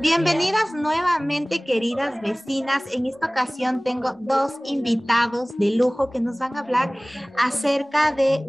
Bienvenidas nuevamente, queridas vecinas. En esta ocasión tengo dos invitados de lujo que nos van a hablar acerca de,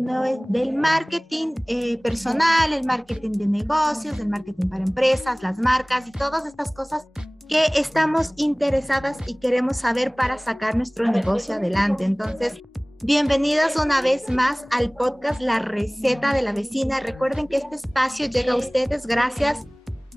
del marketing eh, personal, el marketing de negocios, el marketing para empresas, las marcas y todas estas cosas que estamos interesadas y queremos saber para sacar nuestro negocio adelante. Entonces, Bienvenidas una vez más al podcast La Receta de la Vecina. Recuerden que este espacio llega a ustedes gracias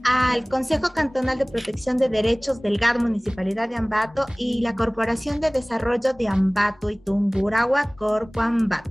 al Consejo Cantonal de Protección de Derechos del GAD Municipalidad de Ambato y la Corporación de Desarrollo de Ambato y Tunguragua Corpo Ambato.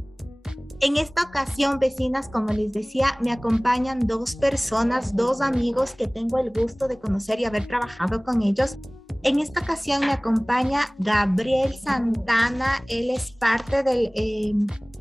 En esta ocasión, vecinas, como les decía, me acompañan dos personas, dos amigos que tengo el gusto de conocer y haber trabajado con ellos. En esta ocasión me acompaña Gabriel Santana, él es parte del... Eh,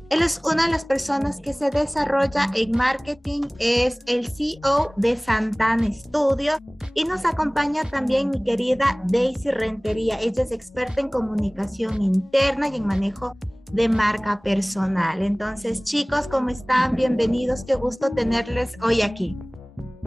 él es una de las personas que se desarrolla en marketing, es el CEO de Santana Studio y nos acompaña también mi querida Daisy Rentería. Ella es experta en comunicación interna y en manejo de marca personal. Entonces, chicos, ¿cómo están? Bienvenidos, qué gusto tenerles hoy aquí.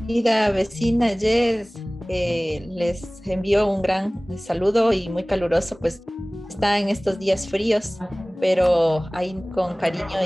Querida vecina Jess, les envío un gran saludo y muy caluroso, pues está en estos días fríos pero ahí con cariño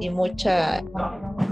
y, mucha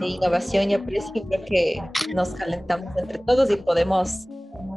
innovación y aprecio, creo que nos calentamos entre todos y podemos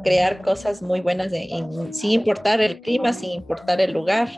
crear cosas muy buenas sin importar el clima, sin importar el lugar.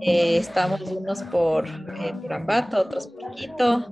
Eh, estamos unos por, eh, por Ambato, otros por Quito,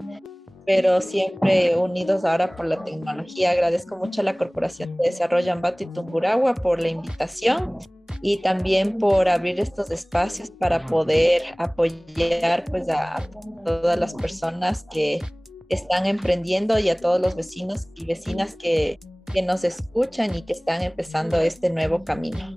pero siempre unidos ahora por la tecnología. Agradezco mucho a la Corporación de Desarrollo Ambato y Tungurahua por la invitación y también por abrir estos espacios para poder apoyar pues a todas las personas que están emprendiendo y a todos los vecinos y vecinas que, que nos escuchan y que están empezando este nuevo camino.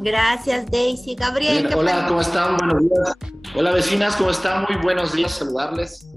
Gracias, Daisy. Gabriel. hola, ¿cómo están? Buenos días. Hola, vecinas, ¿cómo están? Muy buenos días, saludarles.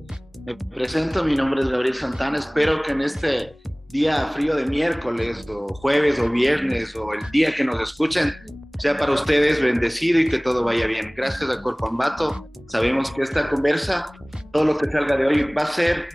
Me presento, mi nombre es Gabriel Santana. Espero que en este día frío de miércoles o jueves o viernes o el día que nos escuchen sea para ustedes bendecido y que todo vaya bien. Gracias Corpo Ambato. Sabemos que esta conversa, todo lo que salga de hoy va a ser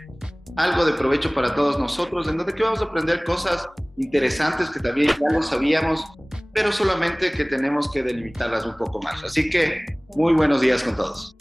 algo de provecho para todos nosotros, en donde que vamos a aprender cosas interesantes que también ya lo sabíamos, pero solamente que tenemos que delimitarlas un poco más. Así que muy buenos días con todos.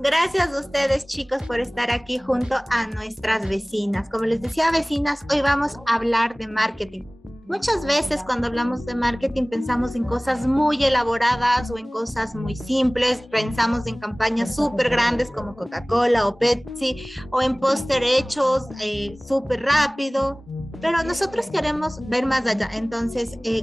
Gracias a ustedes chicos por estar aquí junto a nuestras vecinas. Como les decía vecinas, hoy vamos a hablar de marketing. Muchas veces cuando hablamos de marketing pensamos en cosas muy elaboradas o en cosas muy simples, pensamos en campañas súper grandes como Coca-Cola o Pepsi o en póster hechos eh, súper rápido, pero nosotros queremos ver más allá. Entonces, eh,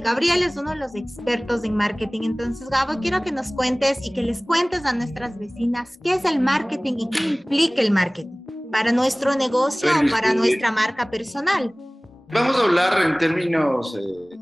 Gabriel es uno de los expertos en marketing. Entonces, Gabo, quiero que nos cuentes y que les cuentes a nuestras vecinas qué es el marketing y qué implica el marketing para nuestro negocio o para nuestra marca personal. Vamos a hablar en términos eh,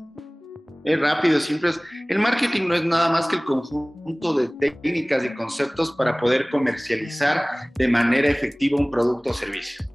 eh, rápidos, simples. El marketing no es nada más que el conjunto de técnicas y conceptos para poder comercializar de manera efectiva un producto o servicio.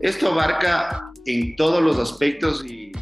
Esto abarca en todos los aspectos y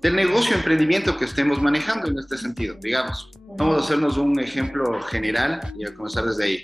del negocio, emprendimiento que estemos manejando en este sentido, digamos. Vamos a hacernos un ejemplo general y a comenzar desde ahí.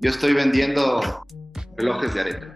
Yo estoy vendiendo relojes de arena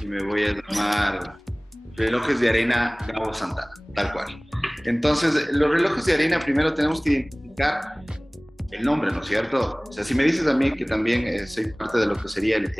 y me voy a llamar relojes de arena Gabo Santana, tal cual. Entonces, los relojes de arena primero tenemos que identificar el nombre, ¿no es cierto? O sea, si me dices a mí que también eh, soy parte de lo que sería el,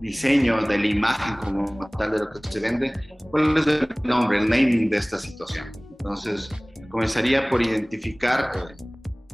diseño de la imagen como tal de lo que se vende, ¿cuál es el nombre, el naming de esta situación? Entonces, comenzaría por identificar eh,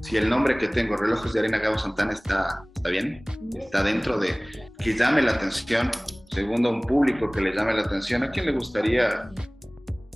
si el nombre que tengo, Relojes de Arena Gabo Santana, está, está bien, está dentro de que llame la atención segundo, un público que le llame la atención. ¿A quién le gustaría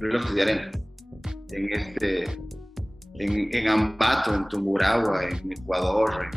relojes de arena? En este, en, en Ambato, en en Ecuador.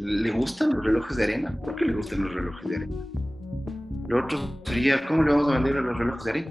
¿Le gustan los relojes de arena? ¿Por qué le gustan los relojes de arena? Lo otro sería, ¿cómo le vamos a vender a los relojes de arena?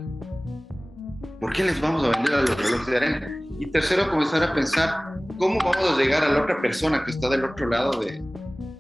¿Por qué les vamos a vender a los relojes de arena? Y tercero, comenzar a pensar cómo vamos a llegar a la otra persona que está del otro lado de,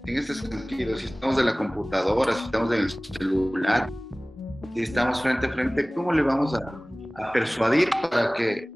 en este sentido, si estamos de la computadora, si estamos en el celular, si estamos frente a frente, ¿cómo le vamos a, persuadir para que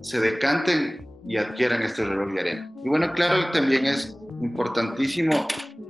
se decanten y adquieran este reloj de arena? Y bueno, claro, también es importantísimo,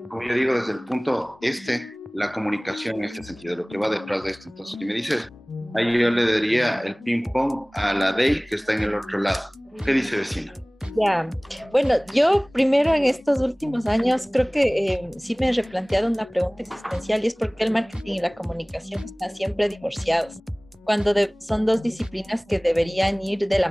como yo digo, desde el punto este, la comunicación en este sentido, lo que va detrás de esto. Entonces, si me dices, ahí yo le daría el ping-pong a la DEI que está en el otro lado. ¿Qué dice vecina? Ya, bueno, yo primero en estos últimos años creo que eh, sí me he replanteado una pregunta existencial y es por qué el marketing y la comunicación están siempre divorciados, cuando son dos disciplinas que deberían ir de la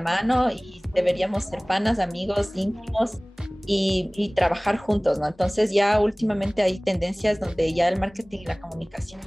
mano y deberíamos ser panas, amigos, íntimos y, trabajar juntos, ¿no? Entonces ya últimamente hay tendencias donde ya el marketing y la comunicación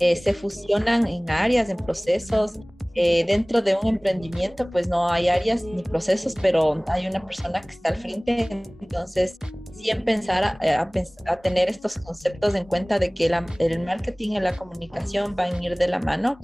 eh, se fusionan en áreas, en procesos, eh, dentro de un emprendimiento pues no hay áreas ni procesos, pero hay una persona que está al frente, entonces sí empezar a, a, tener estos conceptos en cuenta de que el marketing y la comunicación van a ir de la mano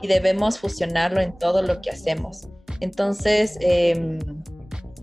y debemos fusionarlo en todo lo que hacemos. Entonces, em,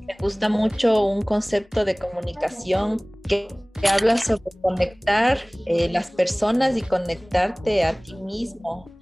me gusta mucho un concepto de comunicación que, habla sobre conectar eh, las personas y conectarte a ti mismo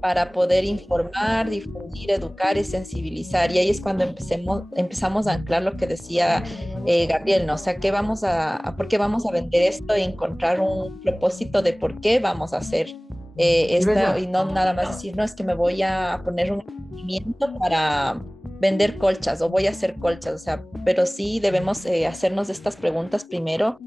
para poder informar, difundir, educar y sensibilizar. Y ahí es cuando empecemos, empezamos a anclar lo que decía eh, Gabriel, ¿no? O sea, ¿qué vamos a, ¿por qué vamos a vender esto y encontrar un propósito de por qué vamos a hacer eh, esto y no nada más decir, no, es que me voy a poner un movimiento para vender colchas o voy a hacer colchas, o sea, pero sí debemos eh, hacernos estas preguntas primero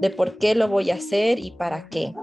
de por qué lo voy a hacer y para qué.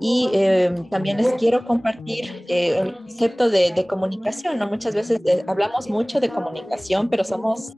Y em, también les quiero compartir eh, el concepto de, comunicación, ¿no? Muchas veces hablamos mucho de comunicación, pero somos,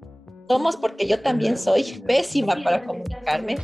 somos porque yo también soy pésima para comunicarme.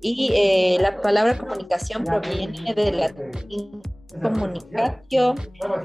Y eh, la palabra comunicación proviene de la comunicatio,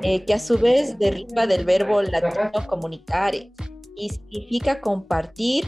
eh, que a su vez deriva del verbo latino comunicare y significa compartir,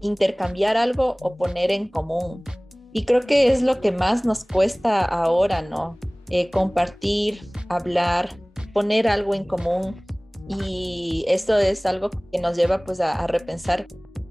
intercambiar algo o poner en común. Y creo que es lo que más nos cuesta ahora, ¿no? Eh, compartir, hablar, poner algo en común. Y esto es algo que nos lleva pues a, repensar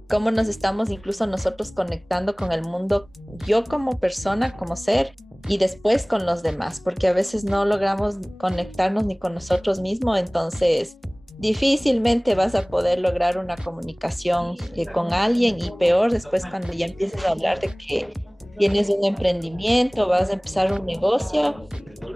cómo nos estamos incluso nosotros conectando con el mundo, yo como persona, como ser, y después con los demás, porque a veces no logramos conectarnos ni con nosotros mismos, entonces difícilmente vas a poder lograr una comunicación eh, con alguien y peor después cuando ya empieces a hablar de que tienes un emprendimiento, vas a empezar un negocio,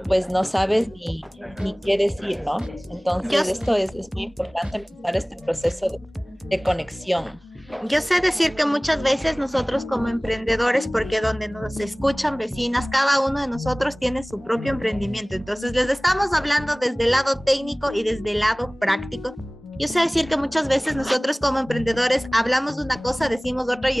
pues no sabes ni, ni qué decir, ¿no? Entonces esto es, es, muy importante empezar este proceso de, de conexión. Yo sé decir que muchas veces nosotros como emprendedores, porque donde nos escuchan vecinas, cada uno de nosotros tiene su propio emprendimiento. Entonces les estamos hablando desde el lado técnico y desde el lado práctico yo sé decir que muchas veces nosotros como emprendedores hablamos de una cosa, decimos otra y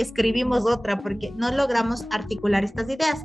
escribimos otra porque no logramos articular estas ideas.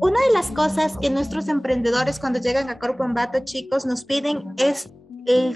Una de las cosas que nuestros emprendedores cuando llegan a Corpo Bato, chicos, nos piden es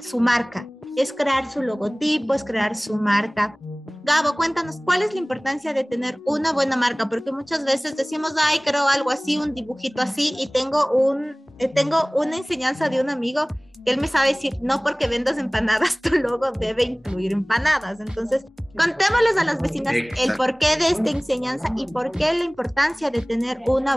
su marca, es crear su logotipo, es crear su marca. Gabo, cuéntanos, ¿cuál es la importancia de tener una buena marca? Porque muchas veces decimos, ay, creo algo así, un dibujito así, y tengo, un, eh, tengo una enseñanza de un amigo él me sabe decir, no porque vendas empanadas, tu logo debe incluir empanadas. Entonces, contémosles a las vecinas el porqué de esta enseñanza y por qué la importancia de tener una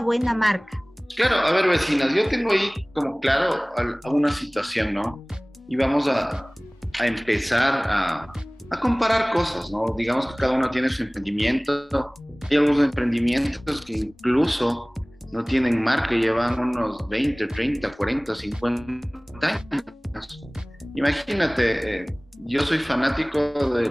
buena marca. Claro, a ver, vecinas, yo tengo ahí como claro una situación, ¿no? Y vamos a, a empezar a, a, comparar cosas, ¿no? Digamos que cada uno tiene su emprendimiento. Hay algunos emprendimientos que incluso no tienen marca llevan unos 20, 30, 40, 50 años. Imagínate, eh, yo soy fanático de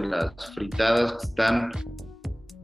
las fritadas que están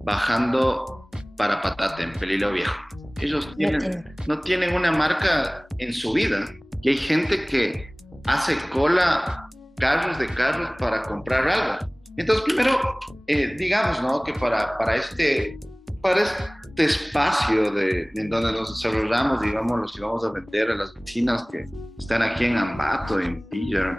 bajando para patate en Pelilo Viejo. Ellos tienen, no tienen una marca en su vida y hay gente que hace cola, carros de carros para comprar algo. Entonces, primero, eh, digamos, ¿no? Que para, para, este, para este este espacio de, en donde nos desarrollamos, digamos, los íbamos a vender a las vecinas que están aquí en Ambato, en Pillar, en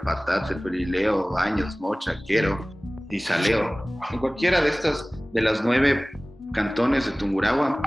Patate, Perileo, Baños, Mocha, Quero, Tizaleo, en cualquiera de estas, de las nueve cantones de Tunguragua,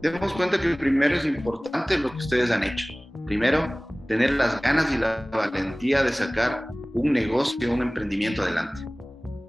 demos cuenta que primero es importante lo que ustedes han hecho. Primero, tener las ganas y la valentía de sacar un negocio, un emprendimiento adelante.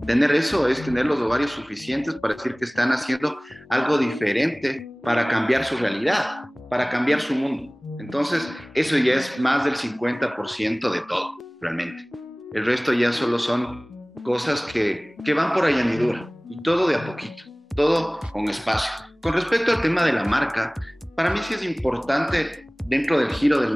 Tener eso es tener los ovarios suficientes para decir que están haciendo algo diferente para cambiar su realidad, para cambiar su mundo. Entonces, eso ya es más del 50% de todo, realmente. El resto ya solo son cosas que, que van por añadidura y todo de a poquito, todo con espacio. Con respecto al tema de la marca, para mí sí es importante dentro del giro del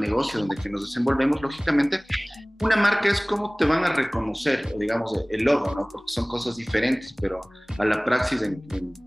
negocio donde que nos desenvolvemos, lógicamente, una marca es cómo te van a reconocer, digamos, el logo, ¿no? Porque son cosas diferentes, pero a la praxis en,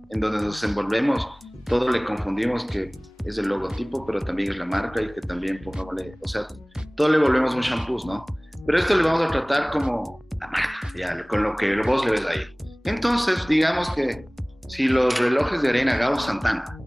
en, donde nos envolvemos, todo le confundimos que es el logotipo, pero también es la marca y que también, pongámosle, o sea, todo le volvemos un shampoo, ¿no? Pero esto le vamos a tratar como la marca, ya, con lo que vos le ves ahí. Entonces, digamos que si los relojes de arena Gauss Santana,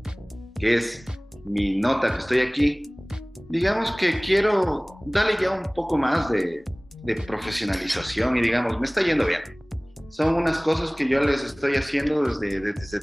que es mi nota que estoy aquí, digamos que quiero darle ya un poco más de, profesionalización y digamos, me está yendo bien. Son unas cosas que yo les estoy haciendo desde, desde,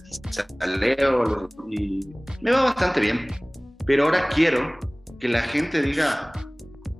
Leo y me va bastante bien. Pero ahora quiero que la gente diga,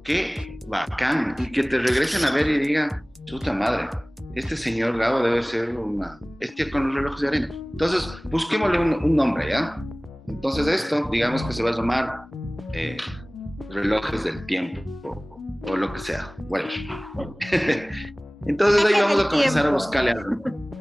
qué bacán, y que te regresen a ver y digan, chuta madre, este señor Gabo debe ser una bestia con los relojes de arena. Entonces, busquémosle un, nombre, ¿ya? Entonces esto, digamos que se va a llamar eh, relojes del tiempo o, lo que sea. Bueno. Entonces ahí vamos a comenzar a buscarle algo.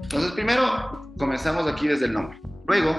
Entonces primero comenzamos aquí desde el nombre. Luego,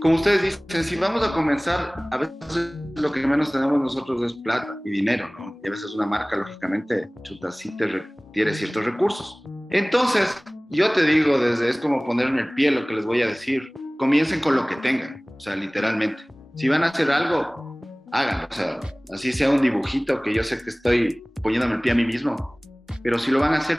como ustedes dicen, si vamos a comenzar, a veces lo que menos tenemos nosotros es plata y dinero, ¿no? Y a veces una marca, lógicamente, chuta, sí te requiere ciertos recursos. Entonces, yo te digo, desde es como poner en el pie lo que les voy a decir. Comiencen con lo que tengan, o sea, literalmente. Si van a hacer algo, háganlo. O sea, así sea un dibujito que yo sé que estoy poniéndome el pie a mí mismo. Pero si lo van a hacer,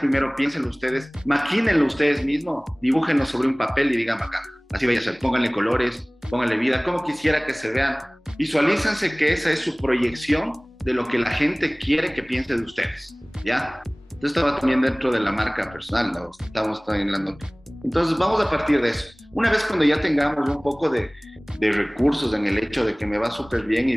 primero piénsenlo ustedes, maquínenlo ustedes mismos, dibújenlo sobre un papel y digan acá. Así vaya a ser, pónganle colores, pónganle vida, como quisiera que se vean. Visualícense que esa es su proyección de lo que la gente quiere que piense de ustedes, ¿ya? Entonces estaba también dentro de la marca personal, ¿no? estamos también en la nota. Entonces vamos a partir de eso. Una vez cuando ya tengamos un poco de, de recursos en el hecho de que me va súper bien y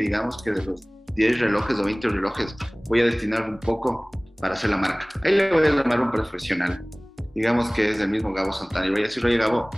digamos que de los 10 relojes o 20 relojes voy a destinar un poco para hacer la marca. Ahí le voy a llamar un profesional, digamos que es del mismo Gabo Santana, y voy a decir, oye Gabo,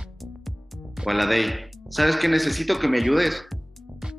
o a la Day, ¿sabes qué? Necesito que me ayudes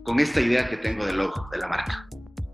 con esta idea que tengo del logo, de la marca.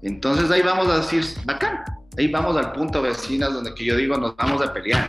Entonces ahí vamos a decir, bacán, ahí vamos al punto vecinas donde que yo digo, nos vamos a pelear.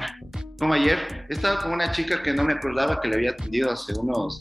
Como ayer, estaba con una chica que no me acordaba que le había atendido hace unos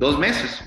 dos meses.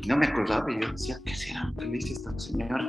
Y no me acordaba y yo decía, ¿qué será? ¿Qué le dice esta señora?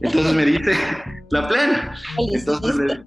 Entonces me dice, la plena. Entonces,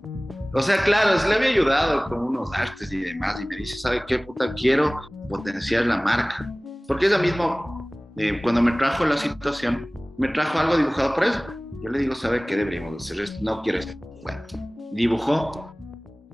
o sea, claro, se le había ayudado con unos artes y demás y me dice, ¿sabe qué puta? Quiero potenciar la marca. Porque ella mismo, eh, cuando me trajo la situación, me trajo algo dibujado por eso. Yo le digo, ¿sabe qué deberíamos hacer? Esto? No quiero esto. Bueno, dibujó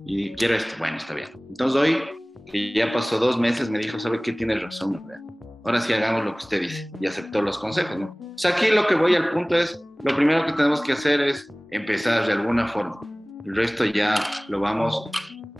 y quiero esto. Bueno, está bien. Entonces hoy, que ya pasó dos meses, me dijo, ¿sabe qué? Tiene razón, ¿verdad? Ahora sí hagamos lo que usted dice y aceptó los consejos, ¿no? O sea, aquí lo que voy al punto es, lo primero que tenemos que hacer es empezar de alguna forma. El resto ya lo vamos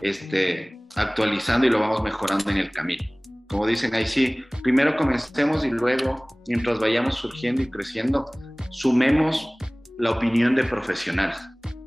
este, actualizando y lo vamos mejorando en el camino. Como dicen ahí, sí, primero comencemos y luego, mientras vayamos surgiendo y creciendo, sumemos la opinión de profesionales,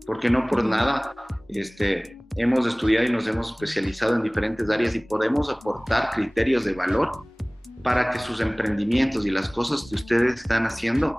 porque no por nada este, hemos estudiado y nos hemos especializado en diferentes áreas y podemos aportar criterios de valor para que sus emprendimientos y las cosas que ustedes están haciendo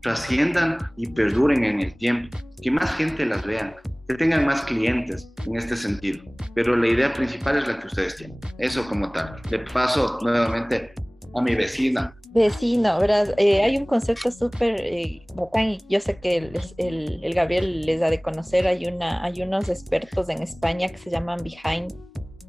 trasciendan y perduren en el tiempo, que más gente las vea, que tengan más clientes en este sentido. Pero la idea principal es la que ustedes tienen. Eso como tal. Le paso nuevamente a mi vecina. Vecino, ¿verdad? Eh, hay un concepto súper eh, bacán yo sé que el, el, Gabriel les da de conocer. Hay, una, hay unos expertos en España que se llaman Behind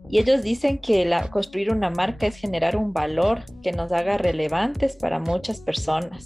y ellos dicen que construir una marca es generar un valor que nos haga relevantes para muchas personas.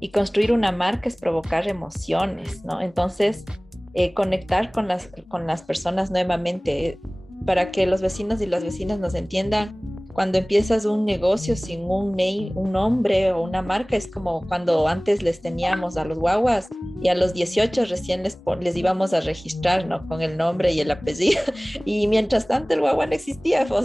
Y construir una marca es provocar emociones, ¿no? Entonces, eh, conectar con las, con las personas nuevamente para que los vecinos y las vecinas nos entiendan cuando empiezas un negocio sin un, un nombre o una marca, es como cuando antes les teníamos a los guaguas y a los 18 recién les, les íbamos a registrar, ¿no? Con el nombre y el apellido. Y mientras tanto el guagua no existía, o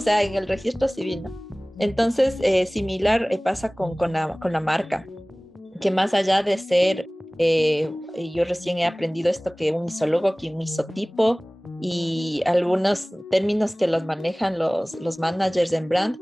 sea, en el registro civil, ¿no? Entonces, eh, similar eh, pasa con, con, la, con la marca, que más allá de ser eh, yo recién he aprendido esto que un isólogo, que un isotipo y algunos términos que los manejan los, los managers en brand,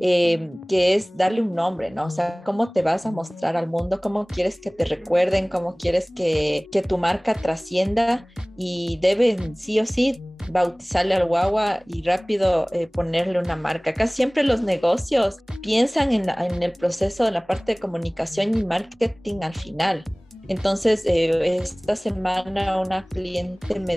eh, que es darle un nombre, ¿no? O sea, cómo te vas a mostrar al mundo, cómo quieres que te recuerden, cómo quieres que, que tu marca trascienda y deben sí o sí bautizarle al guagua y rápido eh, ponerle una marca. Acá siempre los negocios piensan en, en el proceso, en la parte de comunicación y marketing al final Entonces, eh, esta semana una cliente me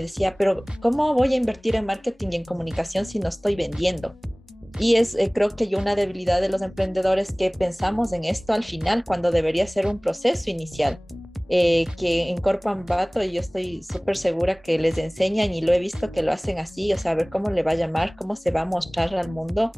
decía, pero ¿cómo voy a invertir en marketing y en comunicación si no estoy vendiendo? Y es, eh, creo que una debilidad de los emprendedores que pensamos en esto al final, cuando debería ser un proceso inicial. Eh, que en Corpan Bato y yo estoy súper segura que les enseñan y lo he visto que lo hacen así, o sea, a ver cómo le va a llamar, cómo se va a mostrar al mundo.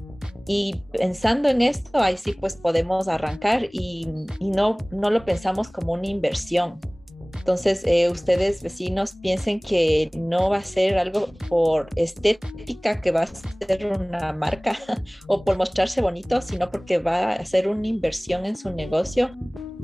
Y pensando en esto, ahí sí pues podemos arrancar y, y no, no lo pensamos como una inversión, entonces, eh, ustedes vecinos piensen que no va a ser algo por estética que va a ser una marca o por mostrarse bonito, sino porque va a ser una inversión en su negocio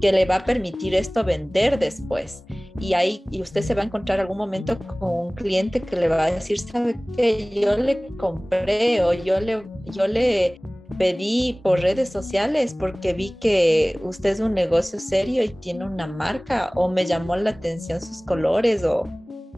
que le va a permitir esto vender después. Y ahí y usted se va a encontrar algún momento con un cliente que le va a decir, ¿sabe qué? Yo le compré o yo le, yo le pedí por redes sociales porque vi que usted es un negocio serio y tiene una marca o me llamó la atención sus colores o,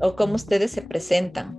o cómo ustedes se presentan.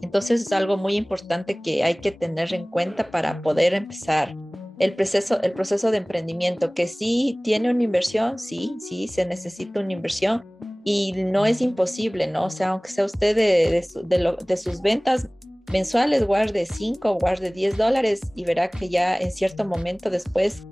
Entonces es algo muy importante que hay que tener en cuenta para poder empezar el proceso, el proceso de emprendimiento, que sí tiene una inversión, sí, sí, se necesita una inversión y no es imposible, ¿no? O sea, aunque sea usted de, de, de sus ventas, mensuales, guarde 5 o guarde 10 dólares y verá que ya en cierto momento después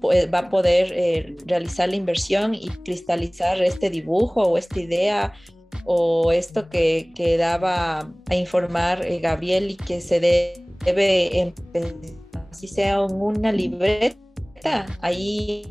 pues, va a poder eh, realizar la inversión y cristalizar este dibujo o esta idea o esto que, que daba a informar eh, Gabriel y que se debe empezar, si sea una libreta, ahí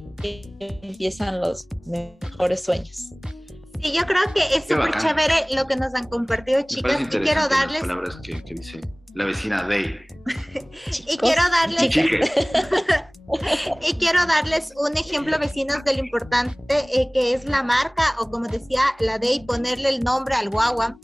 empiezan los mejores sueños. Sí, yo creo que es súper chévere lo que nos han compartido, chicas. Y quiero darles. Las palabras que, dice la vecina Day. y quiero darles. y quiero darles un ejemplo, vecinos, de lo importante eh, que es la marca, o como decía la Day, ponerle el nombre al guagua.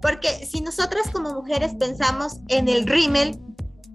Porque si nosotras como mujeres pensamos en el rímel,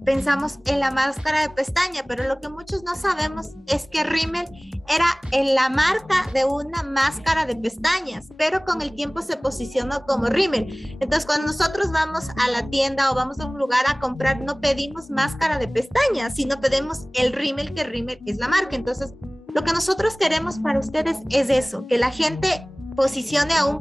pensamos en la máscara de pestaña, pero lo que muchos no sabemos es que Rimmel era en la marca de una máscara de pestañas, pero con el tiempo se posicionó como Rimmel. Entonces, cuando nosotros vamos a la tienda o vamos a un lugar a comprar, no pedimos máscara de pestañas, sino pedimos el Rimmel, que Rimmel es la marca. Entonces, lo que nosotros queremos para ustedes es eso, que la gente posicione a un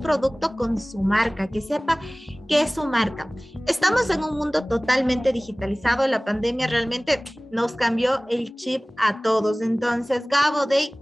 producto con su marca, que sepa qué es su marca. Estamos en un mundo totalmente digitalizado, la pandemia realmente nos cambió el chip a todos. Entonces, Gabo, de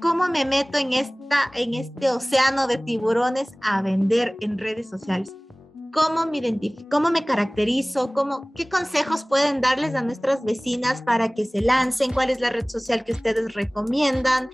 ¿cómo me meto en, esta, en este océano de tiburones a vender en redes sociales? ¿Cómo me identifico? ¿Cómo me caracterizo? ¿Cómo, ¿Qué consejos pueden darles a nuestras vecinas para que se lancen? ¿Cuál es la red social que ustedes recomiendan?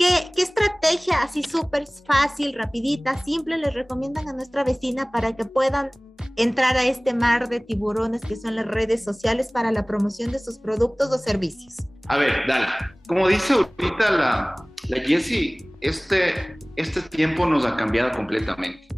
¿Qué, estrategia así súper fácil, rapidita, simple les recomiendan a nuestra vecina para que puedan entrar a este mar de tiburones que son las redes sociales para la promoción de sus productos o servicios? A ver, dale. Como dice ahorita la, la Jessie, este, este tiempo nos ha cambiado completamente.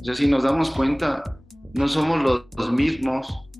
O sea, si nos damos cuenta, no somos los mismos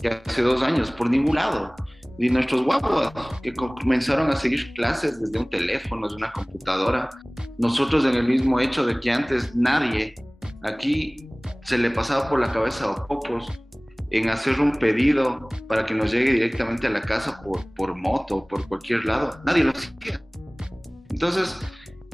que hace dos años, por ningún lado y nuestros guapos que comenzaron a seguir clases desde un teléfono, desde una computadora. Nosotros en el mismo hecho de que antes nadie aquí se le pasaba por la cabeza a pocos en hacer un pedido para que nos llegue directamente a la casa por, por moto, por cualquier lado. Nadie lo hacía. Entonces,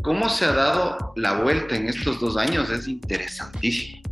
cómo se ha dado la vuelta en estos dos años es interesantísimo.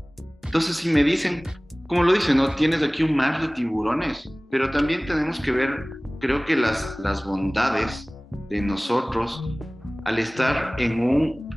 Entonces, si me dicen, como lo dicen, ¿no? Tienes aquí un mar de tiburones, pero también tenemos que ver, creo que las, las bondades de nosotros al estar en un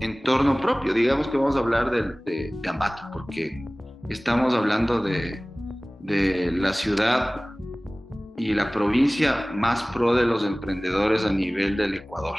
entorno propio. Digamos que vamos a hablar de, de Gambato, porque estamos hablando de, de la ciudad y la provincia más pro de los emprendedores a nivel del Ecuador,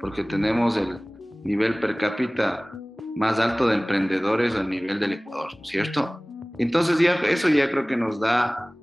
porque tenemos el nivel per cápita más alto de emprendedores a nivel del Ecuador, ¿no es cierto? Entonces ya eso ya creo que nos da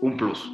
un plus.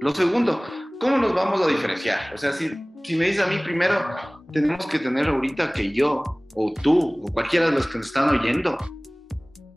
Lo segundo, ¿cómo nos vamos a diferenciar? O sea, si, si me dices a mí primero, tenemos que tener ahorita que yo o tú o cualquiera de los que nos están oyendo,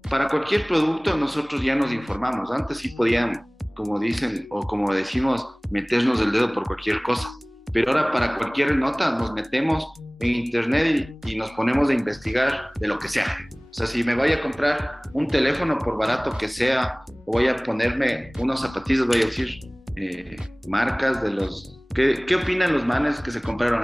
para cualquier producto nosotros ya nos informamos. Antes sí podían, como dicen o como decimos, meternos el dedo por cualquier cosa. Pero ahora para cualquier nota nos metemos en internet y, y nos ponemos a investigar de lo que sea. O sea, si me voy a comprar un teléfono por barato que sea, o voy a ponerme unos zapatillas, voy a decir eh, marcas de los ¿Qué, ¿Qué, opinan los manes que se compraron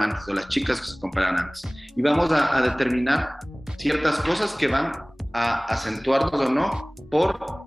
antes o las chicas que se compraron antes? Y vamos a, a determinar ciertas cosas que van a acentuarnos o no por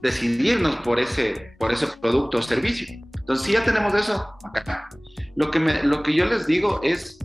decidirnos por ese, por ese producto o servicio. Entonces, si ya tenemos eso, acá. Lo que, me, lo que yo les digo es,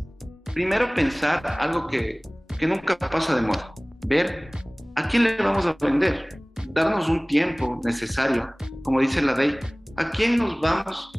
primero pensar algo que, que nunca pasa de moda, ver a quién le vamos a vender, darnos un tiempo necesario, como dice la ley, a quién nos vamos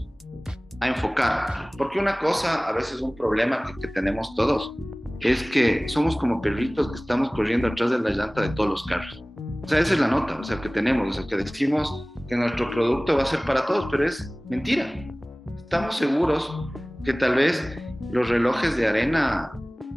a enfocar. Porque una cosa, a veces un problema que, que tenemos todos, es que somos como perritos que estamos corriendo atrás de la llanta de todos los carros. O sea, esa es la nota, o sea, que tenemos, o sea, que decimos que nuestro producto va a ser para todos, pero es mentira. Estamos seguros que tal vez los relojes de arena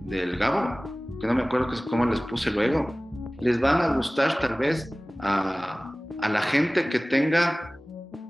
del Gabo, que no me acuerdo cómo les puse luego, les van a gustar tal vez a, a la gente que tenga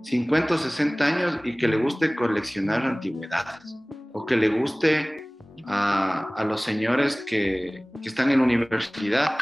50 o 60 años y que le guste coleccionar antigüedades, o que le guste a, a los señores que, que, están en universidad.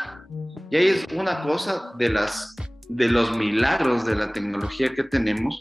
Y ahí es una cosa de, las, de los milagros de la tecnología que tenemos,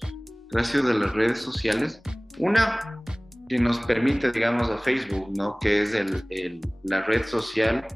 gracias a las redes sociales. Una que nos permite, digamos, a Facebook, ¿no? que es el, el, la red social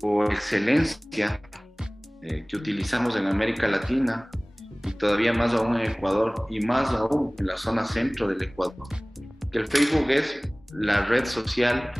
por excelencia eh, que utilizamos en América Latina y todavía más aún en Ecuador y más aún en la zona centro del Ecuador. Que el Facebook es la red social,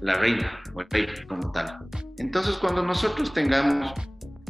la reina o el rey como tal. Entonces, cuando nosotros tengamos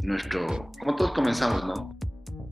nuestro, como todos comenzamos, ¿no?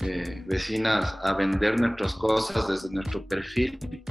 Eh, vecinas a vender nuestras cosas desde nuestro perfil,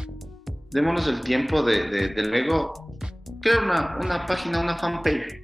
démonos el tiempo de, de, de luego crear una, una, página, una fanpage,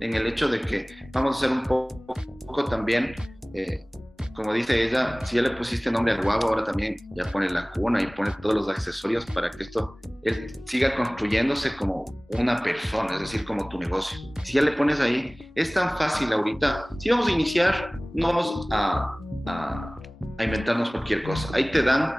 en el hecho de que vamos a hacer un poco, poco también eh, como dice ella, si ya le pusiste nombre al guago, ahora también ya pone la cuna y pone todos los accesorios para que esto él siga construyéndose como una persona, es decir, como tu negocio. Si ya le pones ahí, es tan fácil ahorita. Si vamos a iniciar, no vamos a, a, a inventarnos cualquier cosa. Ahí te dan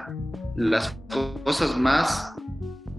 las cosas más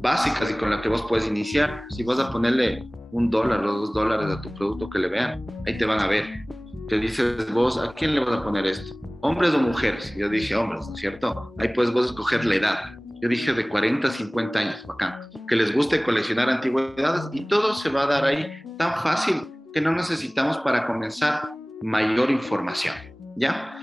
básicas y con las que vos puedes iniciar. Si vas a ponerle un dólar o dos dólares a tu producto que le vean, ahí te van a ver te dices vos, ¿a quién le vas a poner esto? ¿Hombres o mujeres? Yo dije hombres, ¿no es cierto? Ahí puedes vos escoger la edad. Yo dije de 40 a 50 años, bacán. Que les guste coleccionar antigüedades y todo se va a dar ahí tan fácil que no necesitamos para comenzar mayor información, ¿ya?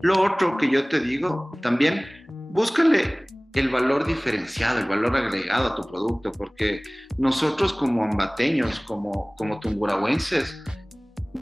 Lo otro que yo te digo, también búscale el valor diferenciado, el valor agregado a tu producto, porque nosotros como ambateños, como, como tumburahuenses,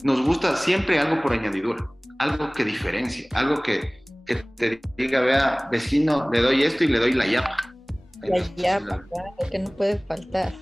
nos gusta siempre algo por añadidura, algo que diferencie, algo que, que te diga, vea, vecino, le doy esto y le doy la yapa. La yapa, claro, que no puede faltar.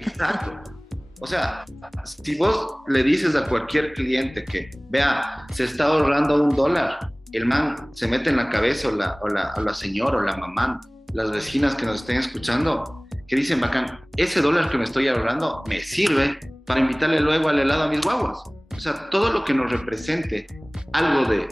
Exacto. O sea, si vos le dices a cualquier cliente que, vea, se está ahorrando un dólar, el man se mete en la cabeza o la, o la, o la señora o la mamá, las vecinas que nos estén escuchando, que dicen, bacán, ese dólar que me estoy ahorrando me sirve para invitarle luego al helado a mis guaguas. O sea, todo lo que nos represente algo de,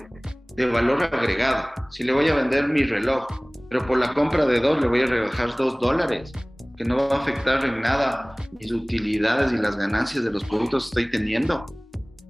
de valor agregado. Si le voy a vender mi reloj, pero por la compra de dos le voy a rebajar dos dólares, que no va a afectar en nada mis utilidades y las ganancias de los productos que estoy teniendo.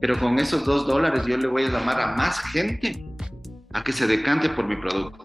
Pero con esos dos dólares yo le voy a llamar a más gente a que se decante por mi producto.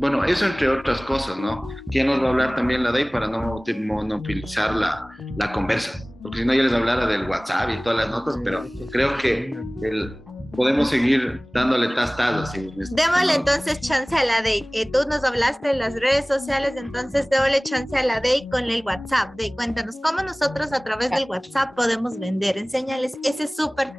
Bueno, eso entre otras cosas, ¿no? ¿Quién nos va a hablar también la DEI para no monopolizar la, la conversa? Porque si no, ya les hablara del WhatsApp y todas las notas, pero creo que el, podemos seguir dándole tastadas. Démosle entonces chance a la DEI. Eh, tú nos hablaste de las redes sociales, entonces démosle chance a la DEI con el WhatsApp. DEI, cuéntanos cómo nosotros a través del WhatsApp podemos vender. Enséñales ese súper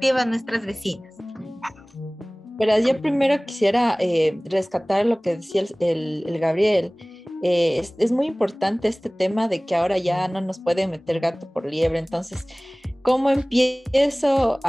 tip a nuestras vecinas. Pero yo primero quisiera eh, rescatar lo que decía el, el, el Gabriel. Eh, es, muy importante este tema de que ahora ya no nos pueden meter gato por liebre. Entonces, ¿cómo empiezo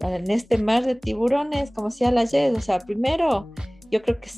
en este mar de tiburones? Como decía la Jess, o sea, primero yo creo que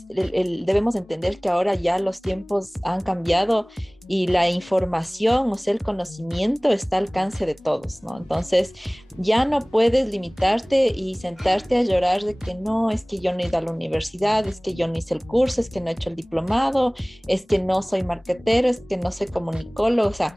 debemos entender que ahora ya los tiempos han cambiado y la información, o sea, el conocimiento está al alcance de todos, ¿no? Entonces, ya no puedes limitarte y sentarte a llorar de que no, es que yo no he ido a la universidad, es que yo no hice el curso, es que no he hecho el diplomado, es que no soy marketero, es que no soy comunicólogo, o sea,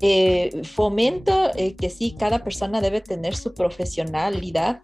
eh, fomento eh, que sí, cada persona debe tener su profesionalidad,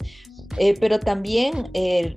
eh, pero también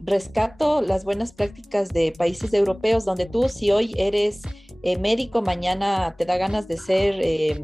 rescato las buenas prácticas de países europeos donde tú si hoy eres eh, médico, mañana te da ganas de ser eh,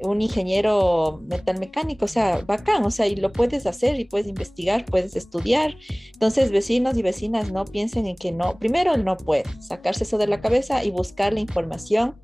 un ingeniero metalmecánico, o sea, bacán, o sea, y lo puedes hacer y puedes investigar, puedes estudiar. Entonces, vecinos y vecinas no piensen en que no, primero no puede, sacarse eso de la cabeza y buscar la información,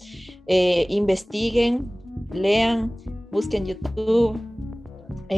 eh, investiguen, lean, busquen YouTube.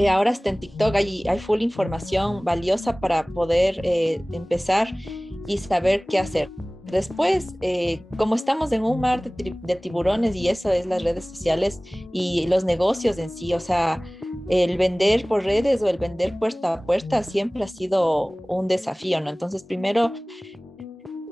Ahora está en TikTok, hay, hay full información valiosa para poder empezar y saber qué hacer. Después, eh, como estamos en un mar de, tiburones y eso es las redes sociales y los negocios en sí, o sea, el vender por redes o el vender puerta a puerta siempre ha sido un desafío, ¿no? Entonces, primero,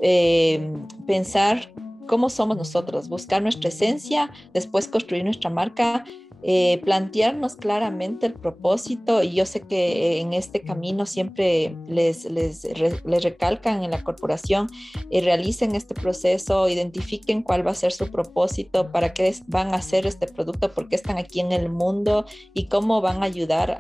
eh, pensar cómo somos nosotros, buscar nuestra esencia, después construir nuestra marca, eh, plantearnos claramente el propósito y yo sé que en este camino siempre les, les, les recalcan en la corporación, y realicen este proceso, identifiquen cuál va a ser su propósito, para qué van a hacer este producto, por qué están aquí en el mundo y cómo van a ayudar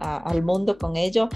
al mundo con ello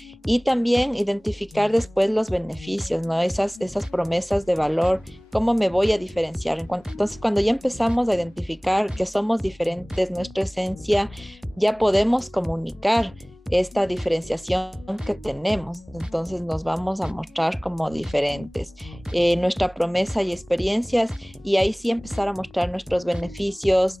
y también identificar después los beneficios, ¿no? Esas, esas promesas de valor, cómo me voy a diferenciar. Entonces, cuando ya empezamos a identificar que somos diferentes, nuestra esencia, ya podemos comunicar esta diferenciación que tenemos. Entonces nos vamos a mostrar como diferentes. Eh, nuestra promesa y experiencias y ahí sí empezar a mostrar nuestros beneficios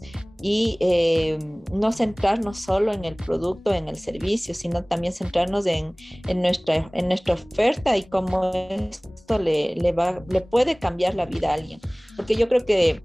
y eh, no centrarnos solo en el producto, en el servicio, sino también centrarnos en, en nuestra, en nuestra oferta y cómo esto le, le, va, le puede cambiar la vida a alguien. Porque yo creo que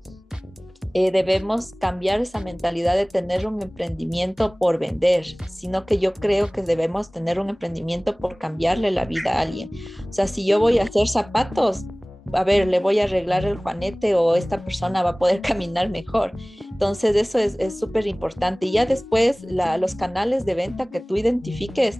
eh, debemos cambiar esa mentalidad de tener un emprendimiento por vender, sino que yo creo que debemos tener un emprendimiento por cambiarle la vida a alguien. O sea, si yo voy a hacer zapatos, a ver, le voy a arreglar el juanete o esta persona va a poder caminar mejor. Entonces, eso es súper importante. Y ya después, los canales de venta que tú identifiques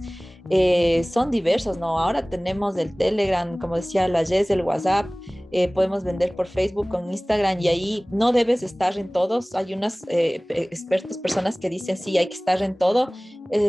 eh, son diversos, ¿no? Ahora tenemos el Telegram, como decía la Jess, el WhatsApp, eh, podemos vender por Facebook, con Instagram, y ahí no debes estar en todos. Hay unas eh, expertos, personas que dicen, sí, hay que estar en todo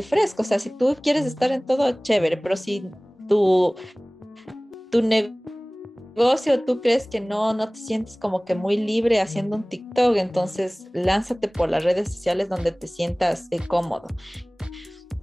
fresco. O sea, si tú quieres estar en todo, chévere, pero si tu, tu negocio negocio tú crees que no, no te sientes como que muy libre haciendo un TikTok, entonces lánzate por las redes sociales donde te sientas eh, cómodo.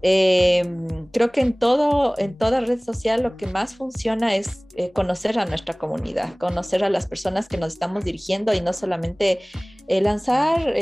Em, creo que en todo, en toda red social lo que más funciona es eh, conocer a nuestra comunidad, conocer a las personas que nos estamos dirigiendo y no solamente eh, lanzar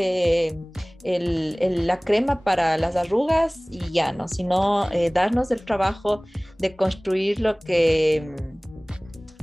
la crema para las arrugas y ya, ¿no? Sino darnos el trabajo de construir lo que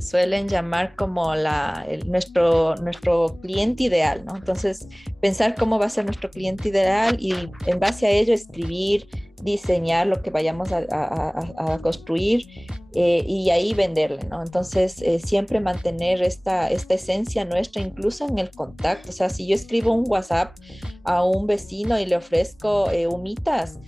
suelen llamar como la, nuestro, nuestro cliente ideal, ¿no? Entonces, pensar cómo va a ser nuestro cliente ideal y en base a ello escribir, diseñar lo que vayamos a, construir eh, y ahí venderle, ¿no? Entonces, eh, siempre mantener esta, esta esencia nuestra, incluso en el contacto. O sea, si yo escribo un WhatsApp a un vecino y le ofrezco eh, humitas,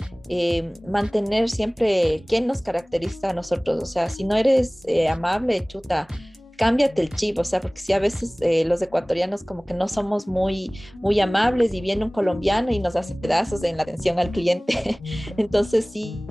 mantener siempre qué nos caracteriza a nosotros. O sea, si no eres amable, chuta, cámbiate el chip, o sea, porque si a veces los ecuatorianos como que no somos muy, muy amables y viene un colombiano y nos hace pedazos en la atención al cliente. Entonces sí,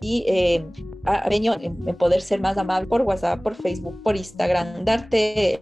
y eh, en, poder ser más amable por WhatsApp, por Facebook, por Instagram, darte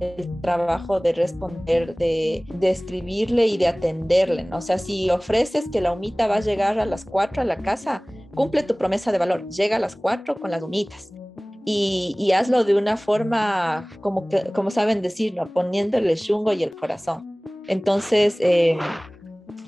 el trabajo de responder, de, escribirle y de atenderle. O sea, si ofreces que la humita va a llegar a las 4 a la casa, cumple tu promesa de valor, llega a las 4 con las humitas. Y, hazlo de una forma, como, que, como saben decir, ¿no? poniéndole el chungo y el corazón. Entonces, eh,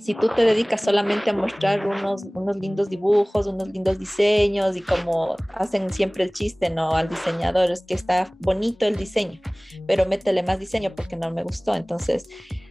si tú te dedicas solamente a mostrar unos, unos lindos dibujos, unos lindos diseños y como hacen siempre el chiste, ¿no? Al diseñador es que está bonito el diseño, pero métele más diseño porque no me gustó. Entonces,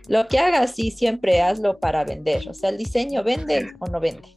lo que hagas, sí, siempre hazlo para vender. O sea, el diseño vende o no vende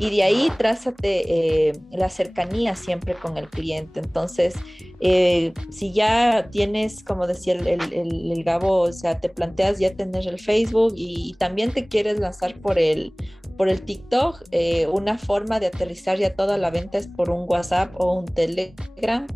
y de ahí trázate eh, la cercanía siempre con el cliente. Entonces, eh, si ya tienes, como decía el, el, Gabo, o sea, te planteas ya tener el Facebook y, también te quieres lanzar por el, por el TikTok, eh, una forma de aterrizar ya toda la venta es por un WhatsApp o un Telegram,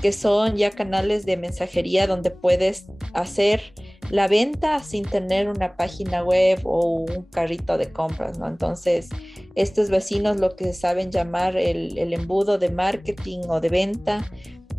que son ya canales de mensajería donde puedes hacer la venta sin tener una página web o un carrito de compras, ¿no? Entonces, estos vecinos lo que saben llamar el, embudo de marketing o de venta,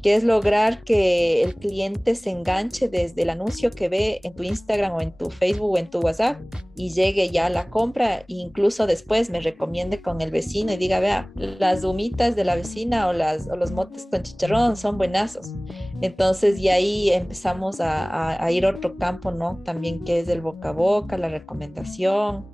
que es lograr que el cliente se enganche desde el anuncio que ve en tu Instagram o en tu Facebook o en tu WhatsApp y llegue ya a la compra e incluso después me recomiende con el vecino y diga, vea, las humitas de la vecina o, las, o los motes con chicharrón son buenazos. Entonces, y ahí empezamos a, a, ir a otro campo, ¿no? También que es el boca a boca, la recomendación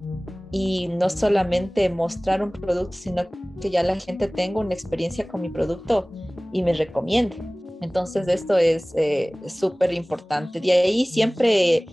y no solamente mostrar un producto, sino que ya la gente tenga una experiencia con mi producto y me recomiende. Entonces, esto es eh, súper importante. De ahí siempre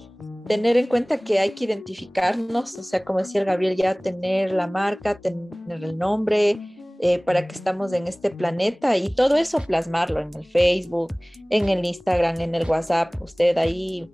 tener en cuenta que hay que identificarnos, o sea, como decía Gabriel, ya tener la marca, tener el nombre, eh, para que estamos en este planeta y todo eso plasmarlo en el Facebook, en el Instagram, en el WhatsApp. Usted ahí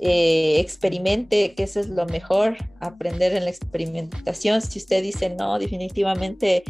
eh, experimente, que eso es lo mejor, aprender en la experimentación. Si usted dice, no, definitivamente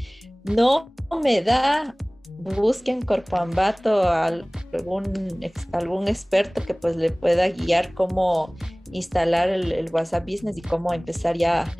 no me da, busquen Corpoambato a algún, algún experto que pues le pueda guiar cómo instalar el, WhatsApp Business y cómo empezar ya a,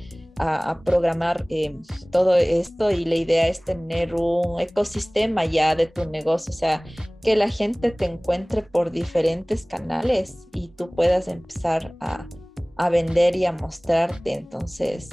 programar eh, todo esto y la idea es tener un ecosistema ya de tu negocio, o sea, que la gente te encuentre por diferentes canales y tú puedas empezar a, a vender y a mostrarte. Entonces,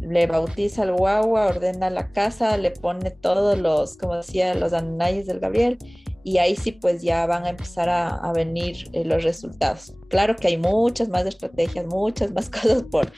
le bautiza el guagua, ordena la casa, le pone todos los, como decía, los anayes del Gabriel y ahí sí pues ya van a empezar a, venir eh, los resultados. Claro que hay muchas más estrategias, muchas más cosas por,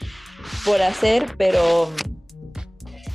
por hacer, pero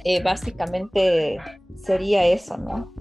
eh, básicamente sería eso, ¿no?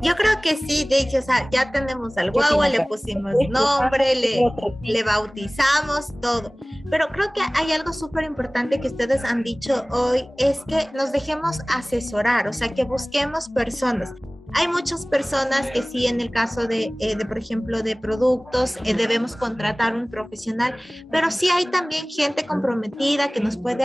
Yo creo que sí, hecho, o sea, ya tenemos al guagua, le pusimos nombre, le, le bautizamos, todo. Pero creo que hay algo súper importante que ustedes han dicho hoy, es que nos dejemos asesorar, o sea, que busquemos personas. Hay muchas personas que sí, en el caso de, eh, de por ejemplo, de productos, eh, debemos contratar un profesional, pero sí hay también gente comprometida que nos puede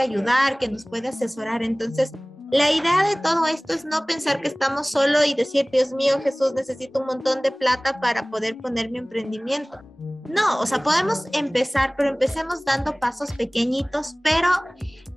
ayudar, que nos puede asesorar. Entonces, la idea de todo esto es no pensar que estamos solo y decir, Dios mío, Jesús, necesito un montón de plata para poder poner mi emprendimiento. No, o sea, podemos empezar, pero empecemos dando pasos pequeñitos, pero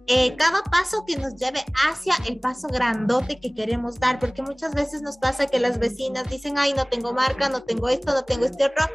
eh, cada paso que nos lleve hacia el paso grandote que queremos dar, porque muchas veces nos pasa que las vecinas dicen, ay, no tengo marca, no tengo esto, no tengo este otro,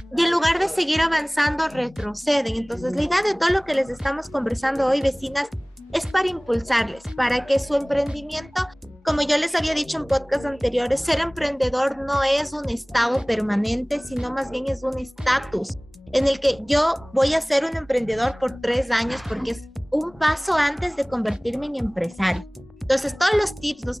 y en lugar de seguir avanzando, retroceden. Entonces, la idea de todo lo que les estamos conversando hoy, vecinas, es para impulsarles, para que su emprendimiento, como yo les había dicho en podcast anteriores, ser emprendedor no es un estado permanente, sino más bien es un estatus en el que yo voy a ser un emprendedor por tres años porque es un paso antes de convertirme en empresario. Entonces, todos los tips, los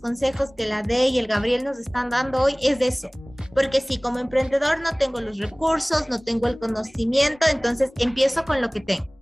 consejos que la D y el Gabriel nos están dando hoy es eso. Porque si como emprendedor no tengo los recursos, no tengo el conocimiento, entonces empiezo con lo que tengo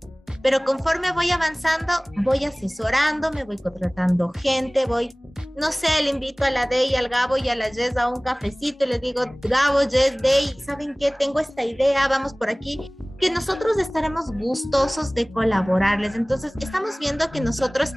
pero conforme voy avanzando, voy asesorando, me voy contratando gente, voy, no sé, le invito a la Dey, al Gabo y a la Jess a un cafecito y les digo, Gabo, Jess, Dey, ¿saben qué? Tengo esta idea, vamos por aquí, que nosotros estaremos gustosos de colaborarles. Entonces, estamos viendo que nosotros,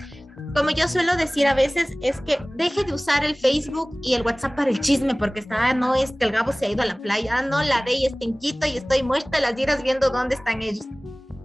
como yo suelo decir a veces, es que deje de usar el Facebook y el WhatsApp para el chisme, porque está, ah, no, es que el Gabo se ha ido a la playa, ah, no, la Dey está en Quito y estoy muerta las días viendo dónde están ellos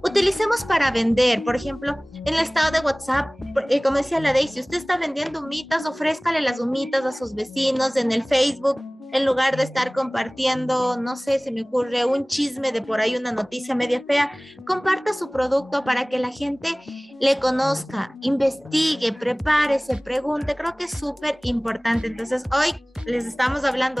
utilicemos para vender. Por ejemplo, en el estado de WhatsApp, eh, como decía la Daisy, usted está vendiendo humitas, ofrézcale las humitas a sus vecinos en el Facebook. En lugar de estar compartiendo, no sé, se me ocurre un chisme de por ahí, una noticia media fea, comparta su producto para que la gente le conozca, investigue, prepárese, pregunte. Creo que es súper importante. Entonces, hoy les estamos hablando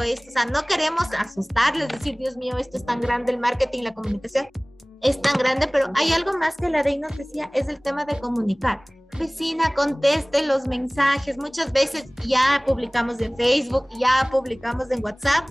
esto. O sea, no queremos asustarles, decir, Dios mío, esto es tan grande el marketing, la comunicación es tan grande, pero hay algo más que la Dey nos decía, es el tema de comunicar. Vecina, conteste los mensajes. Muchas veces ya publicamos en Facebook, ya publicamos en WhatsApp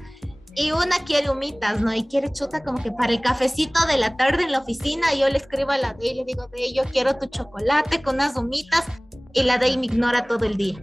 y una quiere humitas, ¿no? Y quiere chuta como que para el cafecito de la tarde en la oficina, yo le escribo a la Dey, le digo, Dey, yo quiero tu chocolate con unas humitas y la Dey me ignora todo el día.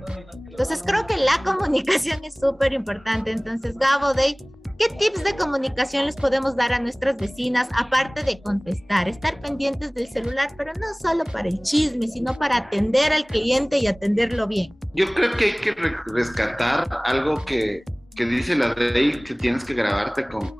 Entonces creo que la comunicación es súper importante. Entonces, Gabo, Dey, ¿Qué tips de comunicación les podemos dar a nuestras vecinas, aparte de contestar, estar pendientes del celular, pero no solo para el chisme, sino para atender al cliente y atenderlo bien? Yo creo que hay que rescatar algo que, que dice la ley, que tienes que grabarte con,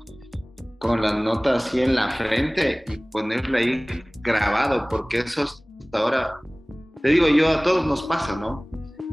con la nota así en la frente y ponerla ahí grabado, porque eso hasta ahora, te digo yo, a todos nos pasa, ¿no?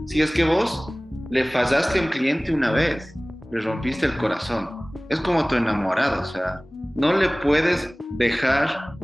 Si es que vos le fallaste a un cliente una vez, le rompiste el corazón es como tu enamorado, o sea, no le puedes dejar,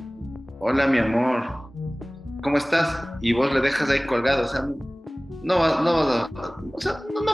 hola mi amor, ¿cómo estás? Y vos le dejas ahí colgado, o sea, no vas, no o sea, no, no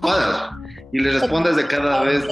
jodas. Y le respondes de cada vez.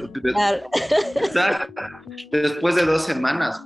Exacto. Después de dos semanas,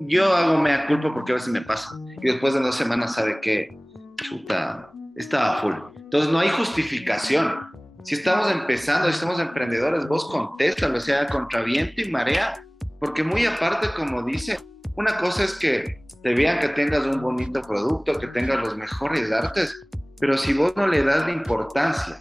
yo hago mea culpa porque a veces me pasa. Y después de dos semanas sabe que, chuta, estaba full. Entonces no hay justificación. Si estamos empezando, si estamos emprendedores, vos contéstalo, o sea, contra viento y marea, porque muy aparte, como dice, una cosa es que te vean que tengas un bonito producto, que tengas los mejores artes, pero si vos no le das la importancia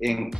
en,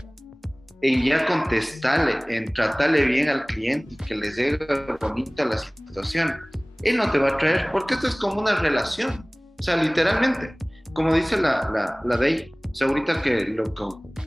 en ya contestarle, en tratarle bien al cliente y que le llegue bonito la situación, él no te va a traer, porque esto es como una relación, o sea, literalmente, como dice la, la, la o sea, ahorita que lo,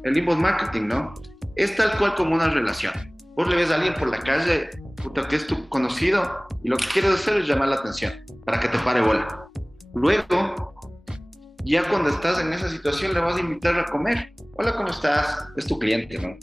el inbound marketing, ¿no? Es tal cual como una relación. Vos le ves a alguien por la calle, puta, que es tu conocido, y lo que quieres hacer es llamar la atención para que te pare bola. Luego, ya cuando estás en esa situación, le vas a invitar a comer. Hola, ¿cómo estás? Es tu cliente, ¿no?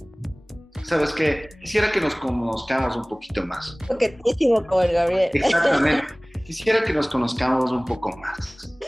¿Sabes qué? Quisiera que nos conozcamos un poquito más. Poquitísimo como el Gabriel. Exactamente. Quisiera que nos conozcamos un poco más.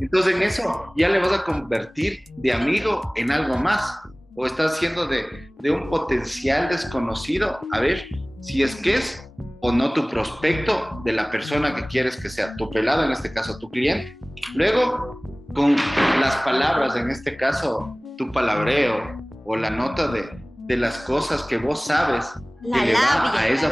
Entonces en eso ya le vas a convertir de amigo en algo más. O estás haciendo de, de un potencial desconocido. A ver si es que es o no tu prospecto de la persona que quieres que sea tu pelado, en este caso tu cliente. Luego, con las palabras, en este caso tu palabreo o la nota de, de las cosas que vos sabes la que le va a esa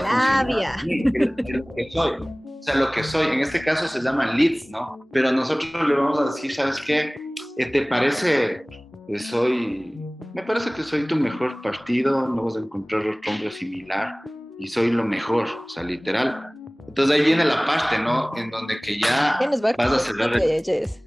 la labia. lo que soy. O sea, lo que soy, en este caso se llama leads, ¿no? Pero nosotros le vamos a decir, ¿sabes qué? Eh, ¿Te parece que soy, me parece que soy tu mejor partido, no vas a encontrar otro hombre similar y soy lo mejor, o sea, literal. Entonces ahí viene la parte, ¿no? En donde que ya vas a cerrar el...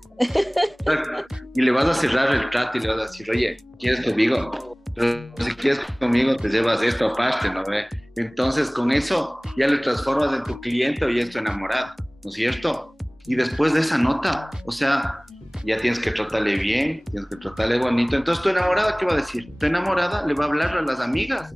y le vas a cerrar el trato y le vas a decir, oye, ¿quieres conmigo? pero si quieres conmigo te llevas esto aparte, ¿no ve? Entonces con eso ya le transformas en tu cliente y es tu enamorado, ¿no es cierto? Y después de esa nota, o sea, ya tienes que tratarle bien, tienes que tratarle bonito. Entonces tu enamorada, ¿qué va a decir? Tu enamorada le va a hablar a las amigas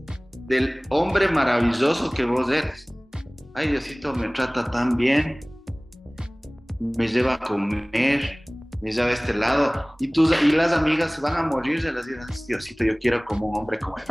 del hombre maravilloso que vos eres. Ay, Diosito me trata tan bien, me lleva a comer, ya de este lado, y, tus, y las amigas van a morir de las ideas, Diosito, yo quiero como un hombre como él.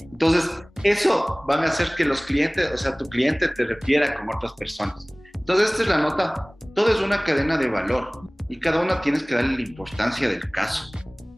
Entonces, eso va a hacer que los clientes, o sea, tu cliente te refiera como otras personas. Entonces, esta es la nota, todo es una cadena de valor y cada una tienes que darle la importancia del caso.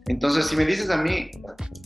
Entonces, si me dices a mí,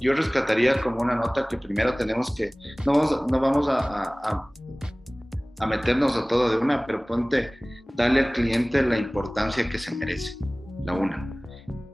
yo rescataría como una nota que primero tenemos que, no vamos, no vamos a, a, a meternos a todo de una, pero ponte, darle al cliente la importancia que se merece la una.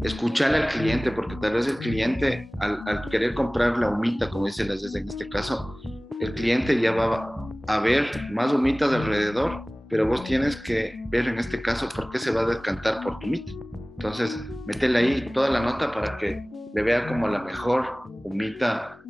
Escucharle al cliente, porque tal vez el cliente, al, querer comprar la humita, como dice las en este caso, el cliente ya va a ver más humitas alrededor, pero vos tienes que ver en este caso por qué se va a decantar por tu humita. Entonces, métele ahí toda la nota para que le vea como la mejor humita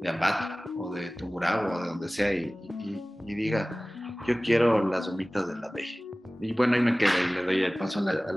de Ambat o de Tungurahua o de donde sea y, diga, yo quiero las humitas de la B. Y bueno, ahí me quedo y le doy el paso a la, a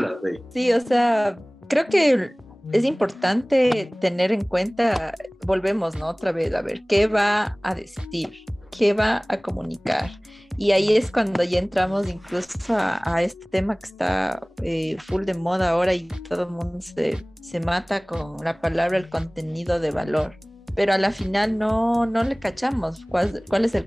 la, Sí, o sea, creo que es importante tener en cuenta, volvemos, ¿no? Otra vez, a ver, ¿qué va a decir? ¿Qué va a comunicar? Y ahí es cuando ya entramos incluso a, este tema que está eh, full de moda ahora y todo el mundo se, se mata con la palabra el contenido de valor pero a la final no, no le cachamos cuál, cuál, es el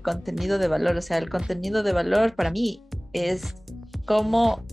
contenido de valor. O sea, el contenido de valor para mí es cómo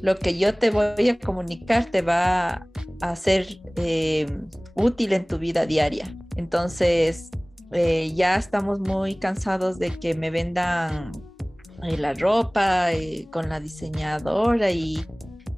lo que yo te voy a comunicar te va a ser eh, útil en tu vida diaria. Entonces, eh, ya estamos muy cansados de que me vendan eh, la ropa con la diseñadora y,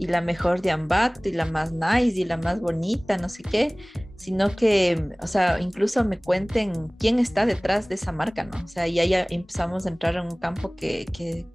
y, la mejor de Ambat y la más nice y la más bonita, no sé qué sino que, o sea, incluso me cuenten quién está detrás de esa marca, ¿no? O sea, ya, ya empezamos a entrar en un campo que, que,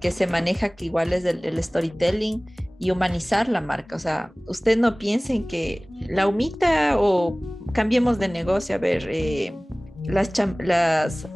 que, se maneja que igual es el, storytelling y humanizar la marca. O sea, usted no piensen que la humita o cambiemos de negocio, a ver, eh, las, las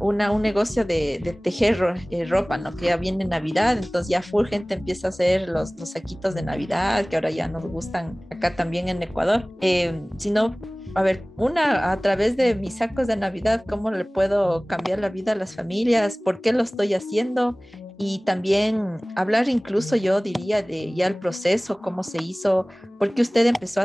una, un negocio de, tejer eh, ropa, ¿no? Que ya viene Navidad, entonces ya full gente empieza a hacer los, los saquitos de Navidad, que ahora ya nos gustan acá también en Ecuador. Eh, sino a ver, una, a través de mis sacos de Navidad, ¿cómo le puedo cambiar la vida a las familias? ¿Por qué lo estoy haciendo? Y también hablar incluso yo diría de ya el proceso, cómo se hizo, por qué usted empezó a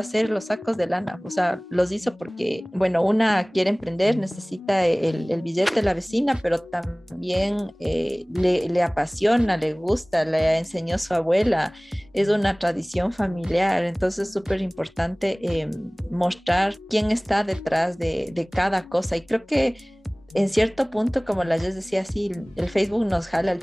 hacer los sacos de lana, o sea, los hizo porque, bueno, una quiere emprender, necesita el, billete de la vecina, pero también eh, le, apasiona, le gusta, le enseñó su abuela, es una tradición familiar, entonces es súper importante eh, mostrar quién está detrás de, de cada cosa. Y creo que en cierto punto, como la Jess decía, sí, el Facebook nos jala el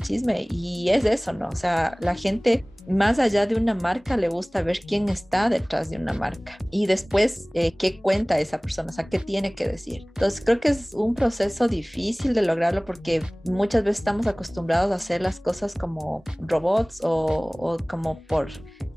chisme y es eso, ¿no? O sea, la gente más allá de una marca le gusta ver quién está detrás de una marca y después eh, qué cuenta esa persona, o sea, qué tiene que decir. Entonces creo que es un proceso difícil de lograrlo porque muchas veces estamos acostumbrados a hacer las cosas como robots o, como por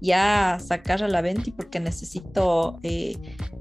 ya sacar a la venta y porque necesito eh,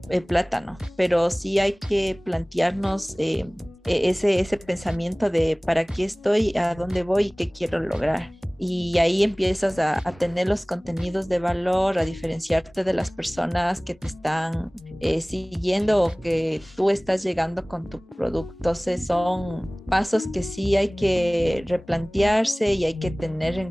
eh, plátano, pero sí hay que plantearnos e-, ese, ese pensamiento de para qué estoy, a dónde voy y qué quiero lograr y ahí empiezas a, tener los contenidos de valor, a diferenciarte de las personas que te están eh, siguiendo o que tú estás llegando con tu producto. Entonces son pasos que sí hay que replantearse y hay que tener en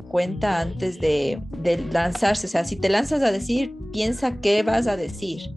cuenta antes de, de lanzarse. O sea, si te lanzas a decir, piensa qué vas a decir,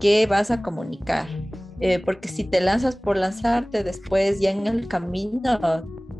qué vas a comunicar. Eh, porque si te lanzas por lanzarte después ya en el camino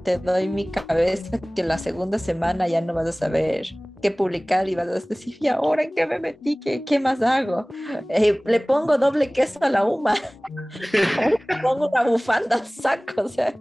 te doy mi cabeza que la segunda semana ya no vas a saber qué publicar y vas a decir, ¿y ahora en qué me metí? ¿Qué, qué más hago? Eh, le pongo doble queso a la UMA, le pongo una bufanda saco, o sea,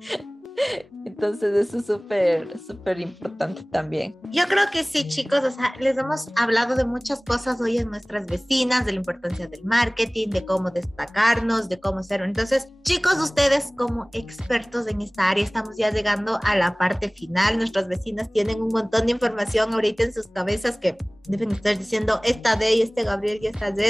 entonces eso es súper, súper importante también. Yo creo que sí, chicos, o sea, les hemos hablado de muchas cosas hoy en nuestras vecinas, de la importancia del marketing, de cómo destacarnos, de cómo ser. Entonces, chicos, ustedes como expertos en esta área, estamos ya llegando a la parte final. Nuestras vecinas tienen un montón de información ahorita en sus cabezas que deben estar diciendo, esta de y este Gabriel y esta de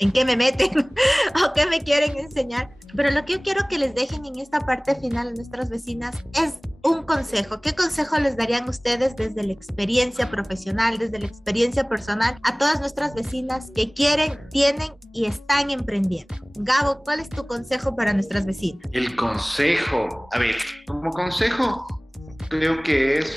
en qué me meten o qué me quieren enseñar. Pero lo que yo quiero que les dejen en esta parte final a nuestras vecinas es un consejo. ¿Qué consejo les darían ustedes desde la experiencia profesional, desde la experiencia personal a todas nuestras vecinas que quieren, tienen y están emprendiendo? Gabo, ¿cuál es tu consejo para nuestras vecinas? El consejo, a ver, como consejo, creo que es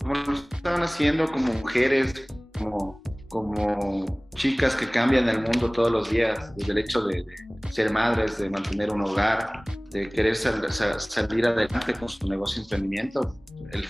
como lo están haciendo como mujeres, como como chicas que cambian el mundo todos los días, desde el hecho de, ser madres, de mantener un hogar, de querer salir adelante con su negocio emprendimiento, el,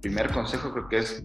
primer consejo creo que es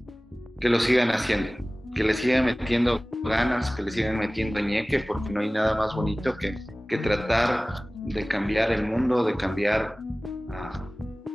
que lo sigan haciendo, que le sigan metiendo ganas, que le sigan metiendo ñeque, porque no hay nada más bonito que, que tratar de cambiar el mundo, de cambiar a,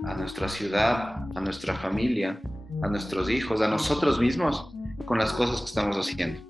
a nuestra ciudad, a nuestra familia, a nuestros hijos, a nosotros mismos con las cosas que estamos haciendo.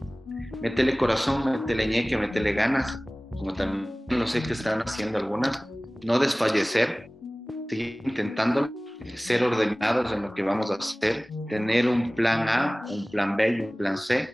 Métele corazón, métele ñeque, métele ganas, como también lo sé que están haciendo algunas. No desfallecer, seguir intentando ser ordenados en lo que vamos a hacer, tener un plan A, un plan B y un plan C.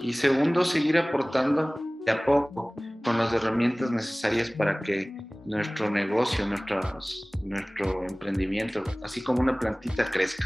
Y segundo, seguir aportando de a poco con las herramientas necesarias para que nuestro negocio, nuestro, nuestro emprendimiento, así como una plantita crezca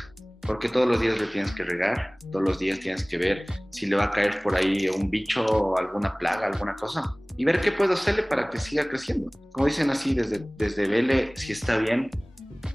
porque todos los días le tienes que regar, todos los días tienes que ver si le va a caer por ahí un bicho, alguna plaga, alguna cosa, y ver qué puedo hacerle para que siga creciendo. Como dicen así, desde, desde vele si está bien,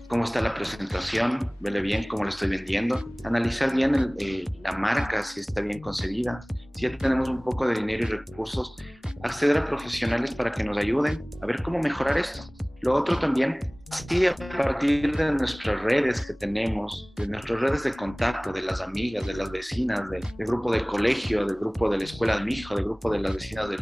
cómo está la presentación, vele bien cómo le estoy vendiendo, analizar bien eh, la marca, si está bien concebida, si ya tenemos un poco de dinero y recursos, acceder a profesionales para que nos ayuden a ver cómo mejorar esto. Lo otro también, sí, a partir de nuestras redes que tenemos, de nuestras redes de contacto, de las amigas, de las vecinas, del, grupo de colegio, del grupo de la escuela de mi hijo, del grupo de las vecinas del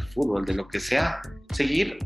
fútbol, de lo que sea, seguir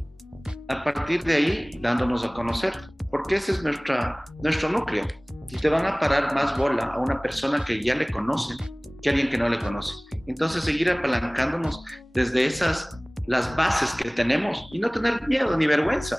a partir de ahí dándonos a conocer, porque ese es nuestra, nuestro núcleo. Y te van a parar más bola a una persona que ya le conoce que a alguien que no le conoce. Entonces seguir apalancándonos desde esas, las bases que tenemos y no tener miedo ni vergüenza.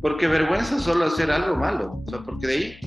Porque vergüenza solo hacer algo malo, o sea, porque de ahí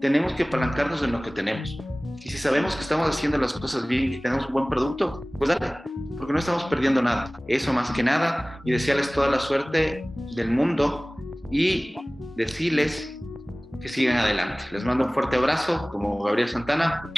tenemos que apalancarnos en lo que tenemos. Y si sabemos que estamos haciendo las cosas bien y tenemos un buen producto, pues dale, porque no estamos perdiendo nada. Eso más que nada, y desearles toda la suerte del mundo y decirles que sigan adelante. Les mando un fuerte abrazo, como Gabriel Santana,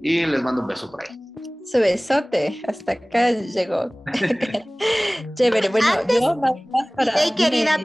y les mando un beso por ahí. su besote. Hasta acá llegó. Chévere. Bueno, yo más, para. querida,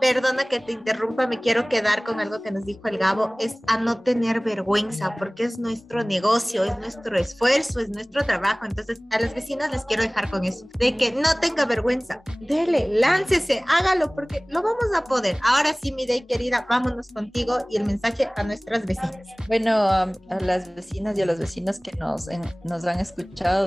Perdona que te interrumpa, me quiero quedar con algo que nos dijo el Gabo, es a no tener vergüenza, porque es nuestro negocio, es nuestro esfuerzo, es nuestro trabajo. Entonces, a las vecinas les quiero dejar con eso, de que no tenga vergüenza, dele, láncese, hágalo, porque lo vamos a poder. Ahora sí, mi day querida, vámonos contigo y el mensaje a nuestras vecinas. Bueno, a las vecinas y a los vecinos que nos, nos han escuchado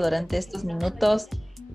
durante estos minutos,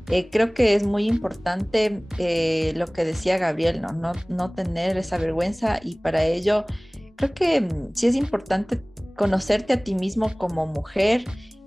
eh, creo que es muy importante eh, lo que decía Gabriel, ¿no? ¿no? No tener esa vergüenza y para ello creo que mm, sí es importante conocerte a ti mismo como mujer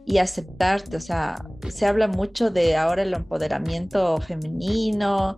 y aceptarte, o sea, se habla mucho de ahora el empoderamiento femenino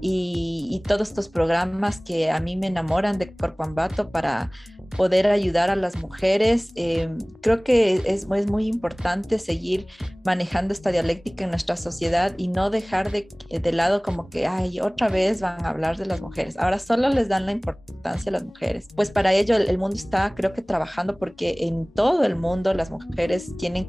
y, todos estos programas que a mí me enamoran de Corpambato para poder ayudar a las mujeres. Eh, creo que es, es, muy importante seguir manejando esta dialéctica en nuestra sociedad y no dejar de, de, lado como que, ay, otra vez van a hablar de las mujeres. Ahora solo les dan la importancia a las mujeres. Pues para ello el, mundo está, creo que, trabajando porque en todo el mundo las mujeres tienen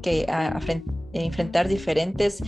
que enfrentar diferentes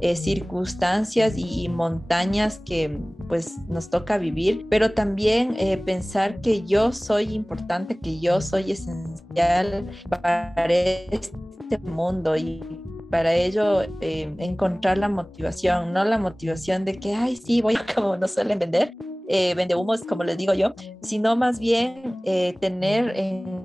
eh, circunstancias y, montañas que pues nos toca vivir, pero también eh, pensar que yo soy importante que yo soy esencial para este mundo y para ello eh, encontrar la motivación, no la motivación de que, ay, sí, voy a como no suelen vender, eh, vende humos, como les digo yo, sino más bien eh, tener en,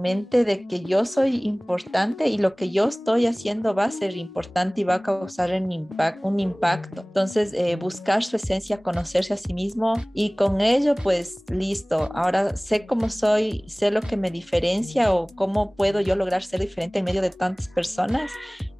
mente de que yo soy importante y lo que yo estoy haciendo va a ser importante y va a causar un, impacto. Un impacto. Entonces, eh, buscar su esencia, conocerse a sí mismo y con ello, pues listo, ahora sé cómo soy, sé lo que me diferencia o cómo puedo yo lograr ser diferente en medio de tantas personas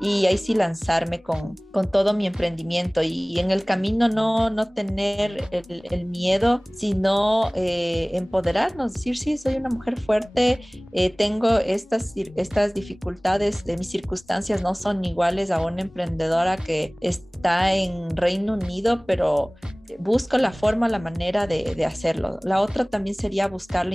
y ahí sí lanzarme con, con todo mi emprendimiento y, en el camino no, no tener el, el miedo, sino eh, empoderarnos, decir, sí, soy una mujer fuerte, eh, tengo estas, estas dificultades, de mis circunstancias no son iguales a una emprendedora que está en Reino Unido, pero busco la forma, la manera de, hacerlo. La otra también sería buscar la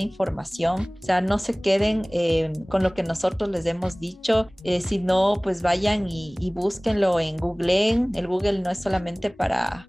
información, o sea, no se queden eh, con lo que nosotros les hemos dicho, sino pues vayan y, y, búsquenlo en Google. El Google no es solamente para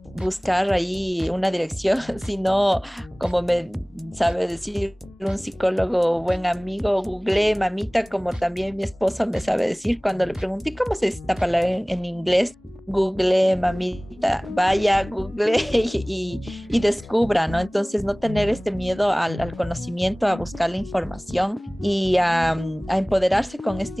buscar ahí una dirección, sino como me sabe decir un psicólogo buen amigo, google mamita, como también mi esposo me sabe decir cuando le pregunté cómo se dice esta palabra en, inglés, google mamita, vaya, google y, y, descubra, ¿no? Entonces no tener este miedo al, conocimiento, a buscar la información y a, a, empoderarse con esta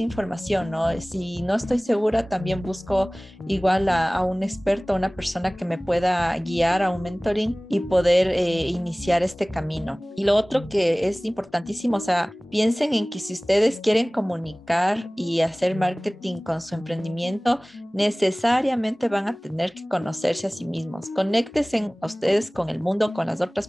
información, ¿no? Si no estoy segura, también busco igual a, a un experto, una persona que me pueda guiar a un mentoring y poder eh, iniciar este camino. Y lo otro que es importantísimo, o sea, piensen en que si ustedes quieren comunicar y hacer marketing con su emprendimiento, necesariamente van a tener que conocerse a sí mismos. Conéctense a ustedes con el mundo, con las otras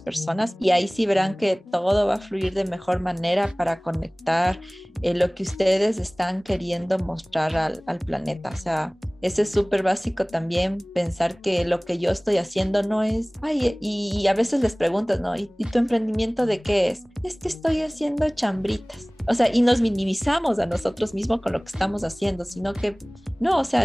personas y ahí sí verán que todo va a fluir de mejor manera para conectar eh, lo que ustedes están queriendo mostrar al, al planeta. O sea, ese es súper básico también, pensar que lo que yo estoy haciendo no es, ay, y, a veces les preguntas, ¿no? ¿Y, tu emprendimiento de qué es? Es que estoy haciendo chambritas. O sea, y nos minimizamos a nosotros mismos con lo que estamos haciendo, sino que, no, o sea,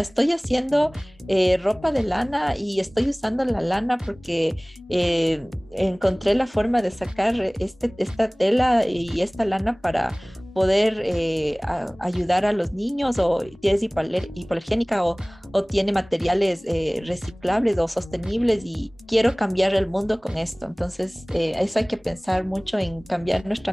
estoy haciendo eh, ropa de lana y estoy usando la lana porque eh, encontré la forma de sacar este, esta tela y esta lana para poder eh, ayudar a los niños o tienes hipoalergénica o, o, tiene materiales eh, reciclables o sostenibles y quiero cambiar el mundo con esto. Entonces, eh, eso hay que pensar mucho en cambiar nuestra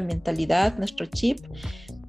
mentalidad, nuestro chip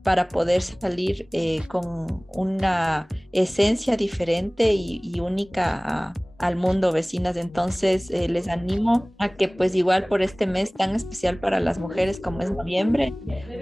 para poder salir con una esencia diferente y, única al mundo, vecinas. Entonces, eh, les animo a que pues igual por este mes tan especial para las mujeres como es noviembre,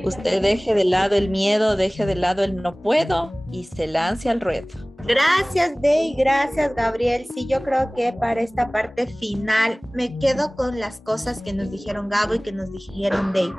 usted deje de lado el miedo, deje de lado el no puedo y se lance al ruedo. Gracias, Dey, gracias, Gabriel. Sí, yo creo que para esta parte final me quedo con las cosas que nos dijeron Gabo y que nos dijeron Dey.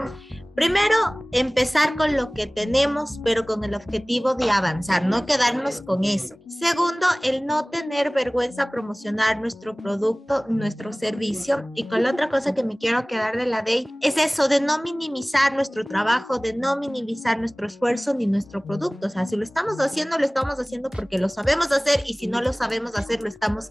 Primero, empezar con lo que tenemos, pero con el objetivo de avanzar, no quedarnos con eso. Segundo, el no tener vergüenza promocionar nuestro producto, nuestro servicio. Y con la otra cosa que me quiero quedar de la DEI es eso de no minimizar nuestro trabajo, de no minimizar nuestro esfuerzo ni nuestro producto. O sea, si lo estamos haciendo, lo estamos haciendo porque lo sabemos hacer y si no lo sabemos hacer, lo estamos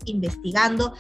investigando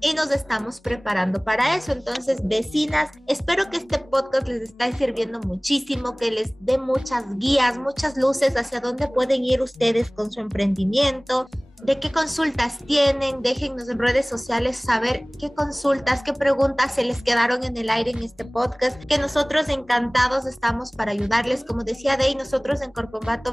y nos estamos preparando para eso. Entonces, vecinas, espero que este podcast les esté sirviendo muchísimo, que les dé muchas guías, muchas luces hacia dónde pueden ir ustedes con su emprendimiento, de qué consultas tienen, déjennos en redes sociales saber qué consultas, qué preguntas se les quedaron en el aire en este podcast, que nosotros encantados estamos para ayudarles. Como decía Dey, nosotros en Corpombato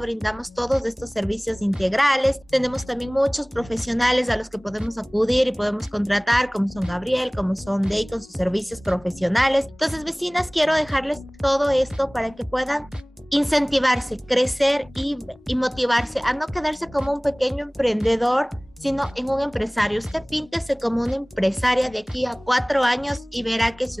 brindamos todos estos servicios integrales. Tenemos también muchos profesionales a los que podemos acudir y podemos contratar, como son Gabriel, como son Dey con sus servicios profesionales. Entonces, vecinas, quiero dejarles todo esto para que puedan incentivarse, crecer y, motivarse a no quedarse como un pequeño emprendedor, sino en un empresario. Usted píntese como una empresaria de aquí a cuatro años y verá que si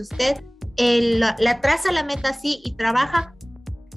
usted la traza la meta así y trabaja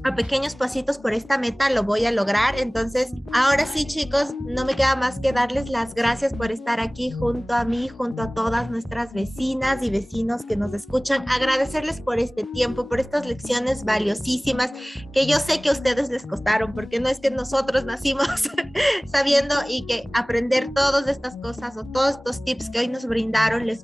a pequeños pasitos por esta meta lo voy a lograr. Entonces, ahora sí, chicos, no me queda más que darles las gracias por estar aquí junto a mí, junto a todas nuestras vecinas y vecinos que nos escuchan. Agradecerles por este tiempo, por estas lecciones valiosísimas que yo sé que a ustedes les costaron, porque no es que nosotros nacimos sabiendo y que aprender todas estas cosas o todos estos tips que hoy nos brindaron les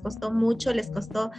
costó mucho, les costó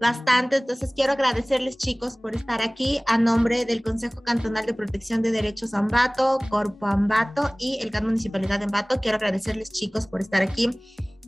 bastante. Entonces, quiero agradecerles, chicos, por estar aquí a nombre del Consejo Cantonal de Protección de Derechos Ambato, Corpo Ambato y el CAN Municipalidad de Ambato. Quiero agradecerles chicos por estar aquí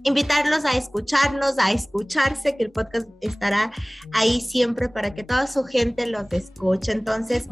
invitarlos a escucharnos, a escucharse, que el podcast estará ahí siempre para que toda su gente los escuche. Entonces,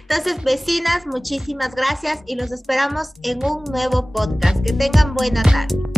Entonces, vecinas, muchísimas gracias y los esperamos en un nuevo podcast. Que tengan buena tarde.